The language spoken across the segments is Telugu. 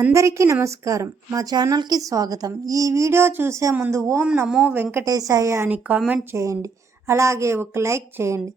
అందరికీ నమస్కారం. మా ఛానల్కి స్వాగతం. ఈ వీడియో చూసే ముందు ఓం నమో వెంకటేశాయ అని కామెంట్ చేయండి. అలాగే ఒక లైక్ చేయండి.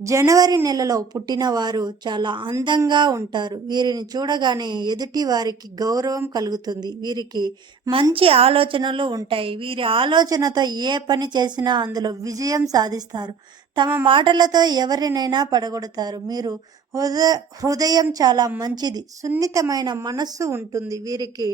జనవరి నెలలో పుట్టిన వారు చాలా అందంగా ఉంటారు. వీరిని చూడగానే ఎదుటి వారికి గౌరవం కలుగుతుంది. వీరికి మంచి ఆలోచనలు ఉంటాయి. వీరి ఆలోచనతో ఏ పని చేసినా అందులో విజయం సాధిస్తారు. తమ మాటలతో ఎవరినైనా పడగొడతారు. మీరు హృదయ హృదయం చాలా మంచిది. సున్నితమైన మనస్సు ఉంటుంది. వీరికి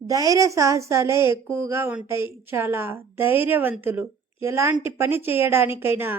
ధైర్య సాహసాలే ఎక్కువగా ఉంటాయి. చాలా ధైర్యవంతులు. ఎలాంటి పని చేయడానికైనా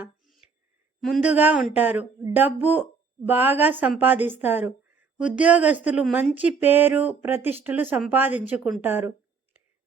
ముందుగా ఉంటారు. డబ్బు బాగా సంపాదిస్తారు. ఉద్యోగస్తులు మంచి పేరు ప్రతిష్టలు సంపాదించుకుంటారు.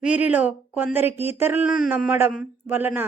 వీరిలో కొందరికి ఇతరులను నమ్మడం వలన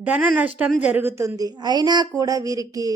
ధన నష్టం జరుగుతుంది. అయినా కూడా వీరికి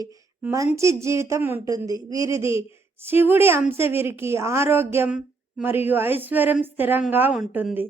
మంచి జీవితం ఉంటుంది. వీరిది శివుడి అంశ వీరికి ఆరోగ్యం మరియు ఐశ్వర్యం స్థిరంగా ఉంటుంది.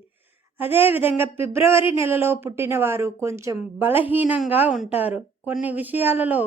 అదేవిధంగా ఫిబ్రవరి నెలలో పుట్టిన వారు కొంచెం బలహీనంగా ఉంటారు. కొన్ని విషయాలలో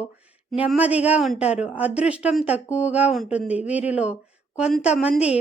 నెమ్మదిగా ఉంటారు. అదృష్టం తక్కువగా ఉంటుంది. వీరిలో కొంతమంది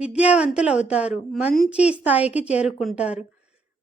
విద్యావంతులు అవుతారు మంచి స్థాయికి చేరుకుంటారు.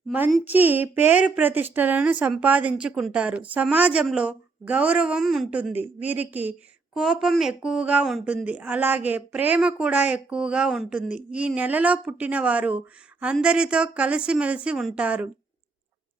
మంచి పేరు ప్రతిష్టలను సంపాదించుకుంటారు. సమాజంలో గౌరవం ఉంటుంది. వీరికి కోపం ఎక్కువగా ఉంటుంది. అలాగే ప్రేమ కూడా ఎక్కువగా ఉంటుంది. ఈ నెలలో పుట్టిన వారు అందరితో కలిసిమెలిసి ఉంటారు.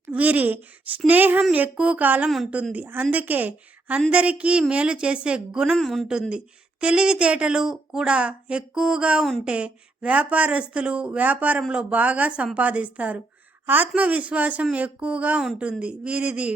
వీరి స్నేహం ఎక్కువ కాలం ఉంటుంది. అందుకే అందరికీ మేలు చేసే గుణం ఉంటుంది. తెలివితేటలు కూడా ఎక్కువగా ఉంటే వ్యాపారస్తులు వ్యాపారంలో బాగా సంపాదిస్తారు. ఆత్మవిశ్వాసం ఎక్కువగా ఉంటుంది. వీరిది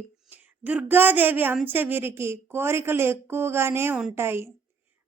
దుర్గాదేవి అంశ వీరికి కోరికలు ఎక్కువగానే ఉంటాయి.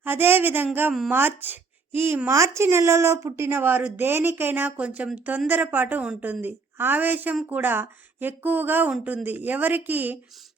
అదేవిధంగా మార్చ్ ఈ మార్చి నెలలో పుట్టిన వారు దేనికైనా కొంచెం తొందరపాటు ఉంటుంది. ఆవేశం కూడా ఎక్కువగా ఉంటుంది. ఎవరికి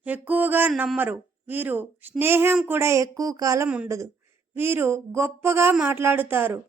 ఎక్కువగా నమ్మరు. వీరు స్నేహం కూడా ఎక్కువ కాలం ఉండదు. వీరు గొప్పగా మాట్లాడుతారు.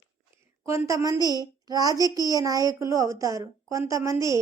కొంతమంది రాజకీయ నాయకులు అవుతారు. కొంతమంది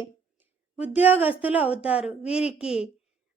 ఉద్యోగస్తులు అవుతారు. వీరికి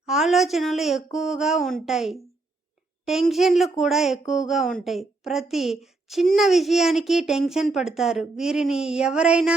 ఆలోచనలు ఎక్కువగా ఉంటాయి. టెన్షన్లు కూడా ఎక్కువగా ఉంటాయి. ప్రతి చిన్న విషయానికి టెన్షన్ పడతారు. వీరిని ఎవరైనా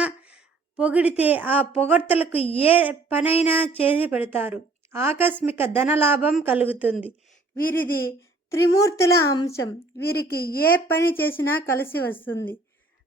పొగిడితే ఆ పొగడ్తలకు ఏ పనైనా చేసి పెడతారు. ఆకస్మిక ధనలాభం కలుగుతుంది. వీరిది త్రిమూర్తుల అంశం. వీరికి ఏ పని చేసినా కలిసి వస్తుంది.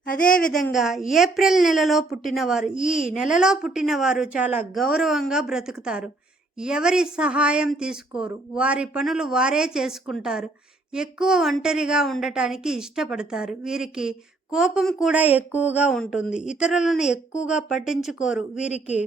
అదేవిధంగా ఏప్రిల్ నెలలో పుట్టినవారు ఈ నెలలో పుట్టినవారు చాలా గౌరవంగా బ్రతుకుతారు. ఎవరి సహాయం తీసుకోరు. వారి పనులు వారే చేసుకుంటారు. ఎక్కువ ఒంటరిగా ఉండటానికి ఇష్టపడతారు. వీరికి కోపం కూడా ఎక్కువగా ఉంటుంది. ఇతరులను ఎక్కువగా పట్టించుకోరు. వీరికి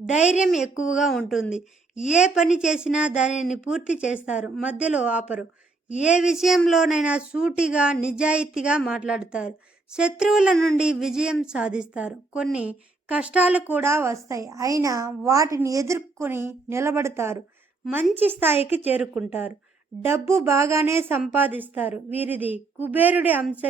ధైర్యం ఎక్కువగా ఉంటుంది. ఏ పని చేసినా దానిని పూర్తి చేస్తారు. మధ్యలో ఆపరు. ఏ విషయంలోనైనా సూటిగా నిజాయితీగా మాట్లాడతారు. శత్రువుల నుండి విజయం సాధిస్తారు. కొన్ని కష్టాలు కూడా వస్తాయి. అయినా వాటిని ఎదుర్కొని నిలబడతారు. మంచి స్థాయికి చేరుకుంటారు. డబ్బు బాగానే సంపాదిస్తారు. వీరిది కుబేరుడి అంశ.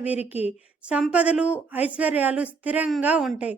వీరికి సంపదలు ఐశ్వర్యాలు స్థిరంగా ఉంటాయి.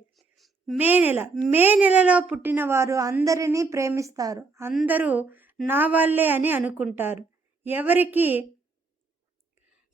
మే నెల. మే నెలలో పుట్టిన వారు అందరినీ ప్రేమిస్తారు. అందరూ నా వాళ్ళే అని అనుకుంటారు. ఎవరికి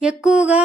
ఎక్కువగా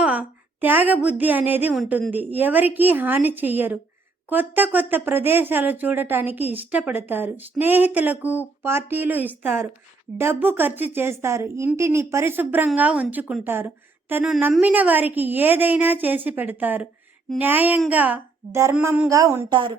త్యాగబుద్ధి అనేది ఉంటుంది. ఎవరికీ హాని చెయ్యరు. కొత్త కొత్త ప్రదేశాలు చూడటానికి ఇష్టపడతారు. స్నేహితులకు పార్టీలు ఇస్తారు. డబ్బు ఖర్చు చేస్తారు. ఇంటిని పరిశుభ్రంగా ఉంచుకుంటారు. తను నమ్మిన వారికి ఏదైనా చేసి పెడతారు. న్యాయంగా ధర్మంగా ఉంటారు.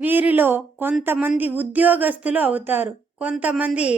వీరిలో కొంతమంది ఉద్యోగస్తులు అవుతారు. కొంతమంది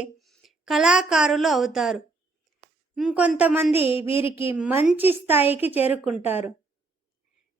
కళాకారులు అవుతారు. ఇంకొంతమంది వీరికి మంచి స్థాయికి చేరుకుంటారు.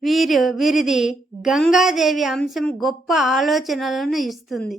వీరు వీరిది గంగాదేవి అంశం గొప్ప ఆలోచనలను ఇస్తుంది.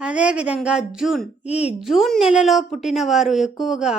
అదేవిధంగా జూన్ ఈ జూన్ నెలలో పుట్టిన వారు ఎక్కువగా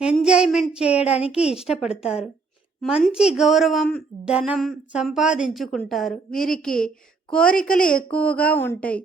ఎంజాయ్మెంట్ చేయడానికి ఇష్టపడతారు. మంచి గౌరవం ధనం సంపాదించుకుంటారు. వీరికి కోరికలు ఎక్కువగా ఉంటాయి.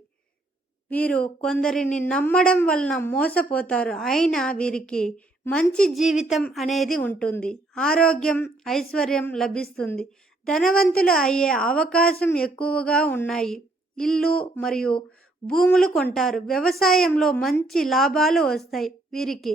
వీరు కొందరిని నమ్మడం వలన మోసపోతారు. అయినా వీరికి మంచి జీవితం అనేది ఉంటుంది. ఆరోగ్యం ఐశ్వర్యం లభిస్తుంది. ధనవంతులు అయ్యే అవకాశం ఎక్కువగా ఉన్నాయి. ఇల్లు మరియు భూములు కొంటారు. వ్యవసాయంలో మంచి లాభాలు వస్తాయి. వీరికి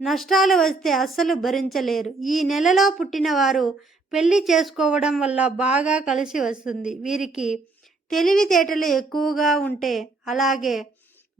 నష్టాలు వస్తే అస్సలు భరించలేరు. ఈ నెలలో పుట్టిన వారు పెళ్ళి చేసుకోవడం వల్ల బాగా కలిసి వస్తుంది. వీరికి తెలివితేటలు ఎక్కువగా ఉంటే అలాగే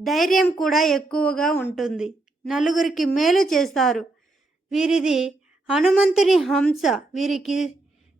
ధైర్యం కూడా ఎక్కువగా ఉంటుంది. నలుగురికి మేలు చేస్తారు. వీరిది హనుమంతుని హంస. వీరికి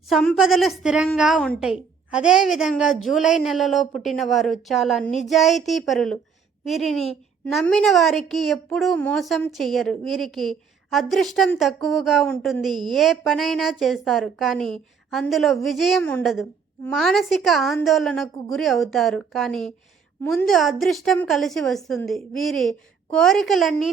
సంపదలు స్థిరంగా ఉంటాయి. అదేవిధంగా జూలై నెలలో పుట్టిన వారు చాలా నిజాయితీ పరులు. వీరిని నమ్మిన వారికి ఎప్పుడూ మోసం చెయ్యరు. వీరికి అదృష్టం తక్కువగా ఉంటుంది. ఏ పనైనా చేస్తారు. కానీ అందులో విజయం ఉండదు. మానసిక ఆందోళనకు గురి అవుతారు. కానీ ముందు అదృష్టం కలిసి వస్తుంది. వీరి కోరికలన్నీ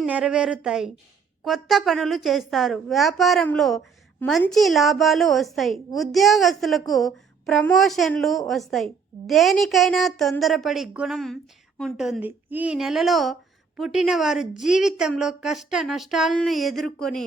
నెరవేరుతాయి. కొత్త పనులు చేస్తారు. వ్యాపారంలో మంచి లాభాలు వస్తాయి. ఉద్యోగస్తులకు ప్రమోషన్లు వస్తాయి. దేనికైనా తొందరపడి గుణం ఉంటుంది. ఈ నెలలో పుట్టిన వారు జీవితంలో కష్ట నష్టాలను ఎదుర్కొని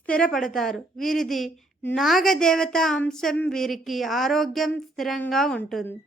స్థిరపడతారు. వీరిది నాగదేవత అంశం. వీరికి ఆరోగ్యం స్థిరంగా ఉంటుంది.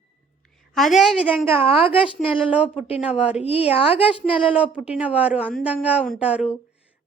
అదేవిధంగా ఆగస్ట్ నెలలో పుట్టినవారు. ఈ ఆగస్ట్ నెలలో పుట్టినవారు అందంగా ఉంటారు.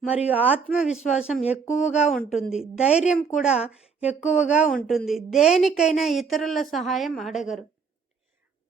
మరియు ఆత్మవిశ్వాసం ఎక్కువగా ఉంటుంది. ధైర్యం కూడా ఎక్కువగా ఉంటుంది. దేనికైనా ఇతరుల సహాయం అడగరు.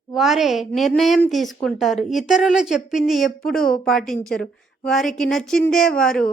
వారే నిర్ణయం తీసుకుంటారు. ఇతరులు చెప్పింది ఎప్పుడూ పాటించరు. వారికి నచ్చిందే వారు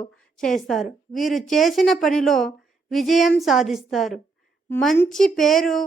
చేస్తారు. వీరు చేసిన పనిలో విజయం సాధిస్తారు. మంచి పేరు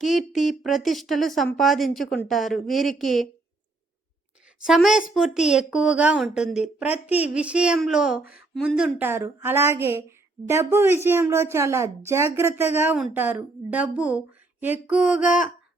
కీర్తి ప్రతిష్టలు సంపాదించుకుంటారు. వీరికి సమయస్ఫూర్తి ఎక్కువగా ఉంటుంది. ప్రతి విషయంలో ముందుంటారు. అలాగే డబ్బు విషయంలో చాలా జాగ్రత్తగా ఉంటారు. డబ్బు ఎక్కువగా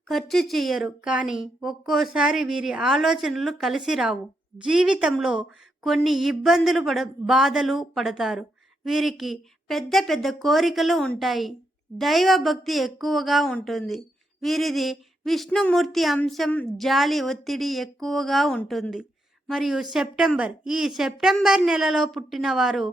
ఖర్చు చేయరు కానీ ఒక్కోసారి వీరి ఆలోచనలు కలిసి రావు. జీవితంలో కొన్ని ఇబ్బందులు పడ బాధలు పడతారు. వీరికి పెద్ద పెద్ద కోరికలు ఉంటాయి. దైవభక్తి ఎక్కువగా ఉంటుంది. వీరిది విష్ణుమూర్తి అంశం జాలి ఒత్తిడి ఎక్కువగా ఉంటుంది. మరియు సెప్టెంబర్ ఈ సెప్టెంబర్ నెలలో పుట్టిన వారు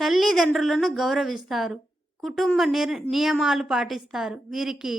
తల్లిదండ్రులను గౌరవిస్తారు. కుటుంబ నిర్ నియమాలు పాటిస్తారు. వీరికి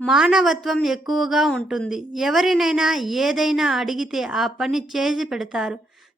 మానవత్వం ఎక్కువగా ఉంటుంది. ఎవరినైనా ఏదైనా అడిగితే ఆ పని చేసి పెడతారు.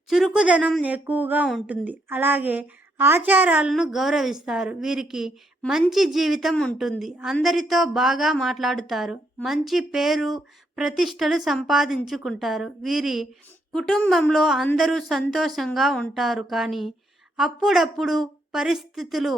చురుకుదనం ఎక్కువగా ఉంటుంది. అలాగే ఆచారాలను గౌరవిస్తారు. వీరికి మంచి జీవితం ఉంటుంది. అందరితో బాగా మాట్లాడుతారు. మంచి పేరు ప్రతిష్టలు సంపాదించుకుంటారు. వీరి కుటుంబంలో అందరూ సంతోషంగా ఉంటారు. కానీ అప్పుడప్పుడు పరిస్థితులు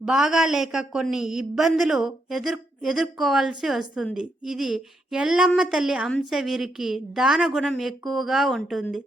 బాగా లేక కొన్ని ఇబ్బందులు ఎదుర్ ఎదుర్కోవాల్సి వస్తుంది. ఇది ఎల్లమ్మ తల్లి అంశ. వీరికి దానగుణం ఎక్కువగా ఉంటుంది.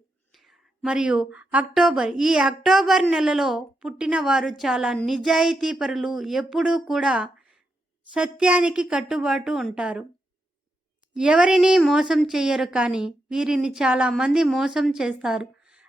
మరియు అక్టోబర్ ఈ అక్టోబర్ నెలలో పుట్టిన వారు చాలా నిజాయితీ పరులు ఎప్పుడూ కూడా సత్యానికి కట్టుబాటు ఉంటారు. ఎవరిని మోసం చేయరు కానీ వీరిని చాలామంది మోసం చేస్తారు.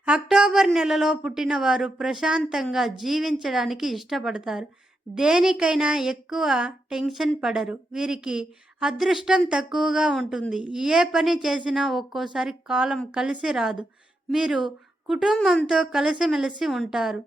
అక్టోబర్ నెలలో పుట్టినవారు ప్రశాంతంగా జీవించడానికి ఇష్టపడతారు. దేనికైనా ఎక్కువ టెన్షన్ పడరు. వీరికి అదృష్టం తక్కువగా ఉంటుంది. ఏ పని చేసినా ఒక్కోసారి కాలం కలిసి రాదు. మీరు కుటుంబంతో కలిసిమెలిసి ఉంటారు.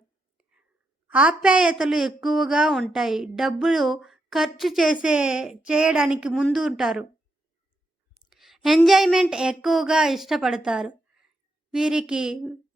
ఆప్యాయతలు ఎక్కువగా ఉంటాయి. డబ్బులు ఖర్చు చేసే చేయడానికి ముందు ఉంటారు. ఎంజాయ్మెంట్ ఎక్కువగా ఇష్టపడతారు. వీరికి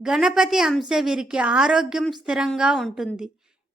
గణపతి అంశ వీరికి ఆరోగ్యం స్థిరంగా ఉంటుంది.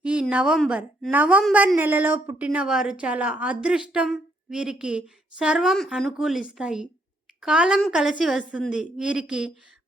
ఈ నవంబర్ నవంబర్ నెలలో పుట్టిన వారు చాలా అదృష్టం వీరికి సర్వం అనుకూలిస్తాయి. కాలం కలిసి వస్తుంది. వీరికి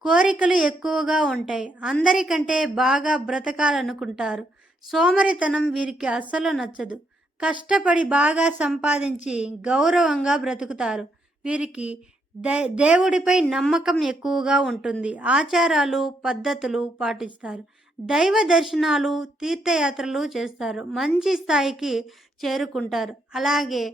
కోరికలు ఎక్కువగా ఉంటాయి. అందరికంటే బాగా బ్రతకాలనుకుంటారు. సోమరితనం వీరికి అస్సలు నచ్చదు. కష్టపడి బాగా సంపాదించి గౌరవంగా బ్రతుకుతారు. వీరికి దే దేవుడిపై నమ్మకం ఎక్కువగా ఉంటుంది. ఆచారాలు పద్ధతులు పాటిస్తారు. దైవ దర్శనాలు తీర్థయాత్రలు చేస్తారు. మంచి స్థాయికి చేరుకుంటారు. అలాగే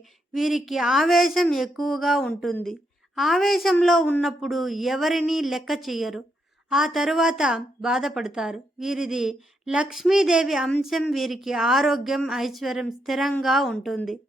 వీరికి ఆవేశం ఎక్కువగా ఉంటుంది. ఆవేశంలో ఉన్నప్పుడు ఎవరినీ లెక్క చెయ్యరు. ఆ తరువాత బాధపడతారు. వీరిది లక్ష్మీదేవి అంశం వీరికి ఆరోగ్యం ఐశ్వర్యం స్థిరంగా ఉంటుంది.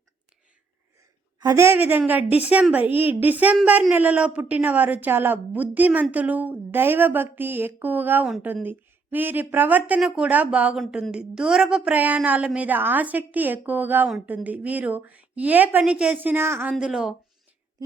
అదేవిధంగా డిసెంబర్ ఈ డిసెంబర్ నెలలో పుట్టిన వారు చాలా బుద్ధిమంతులు దైవభక్తి ఎక్కువగా ఉంటుంది. వీరి ప్రవర్తన కూడా బాగుంటుంది. దూరపు ప్రయాణాల మీద ఆసక్తి ఎక్కువగా ఉంటుంది. వీరు ఏ పని చేసినా అందులో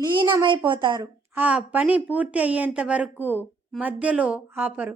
లీనమైపోతారు. ఆ పని పూర్తి అయ్యేంత వరకు మధ్యలో ఆపరు.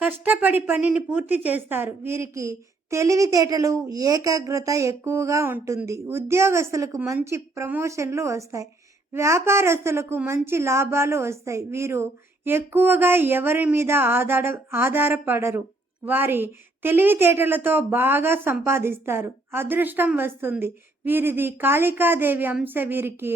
కష్టపడి పనిని పూర్తి చేస్తారు. వీరికి తెలివితేటలు ఏకాగ్రత ఎక్కువగా ఉంటుంది. ఉద్యోగస్తులకు మంచి ప్రమోషన్లు వస్తాయి. వ్యాపారస్తులకు మంచి లాభాలు వస్తాయి. వీరు ఎక్కువగా ఎవరి మీద ఆధార ఆధారపడరు. వారి తెలివితేటలతో బాగా సంపాదిస్తారు. అదృష్టం వస్తుంది. వీరిది కాళికాదేవి అంశ వీరికి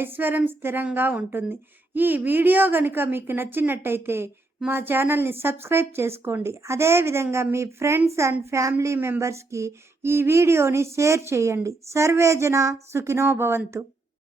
ఐశ్వర్యం స్థిరంగా ఉంటుంది. ఈ వీడియో కనుక మీకు నచ్చినట్టయితే మా ఛానల్ని సబ్స్క్రైబ్ చేసుకోండి. అదేవిధంగా మీ ఫ్రెండ్స్ అండ్ ఫ్యామిలీ మెంబర్స్కి ఈ వీడియోని షేర్ చేయండి. సర్వేజన సుఖినో భవంతు.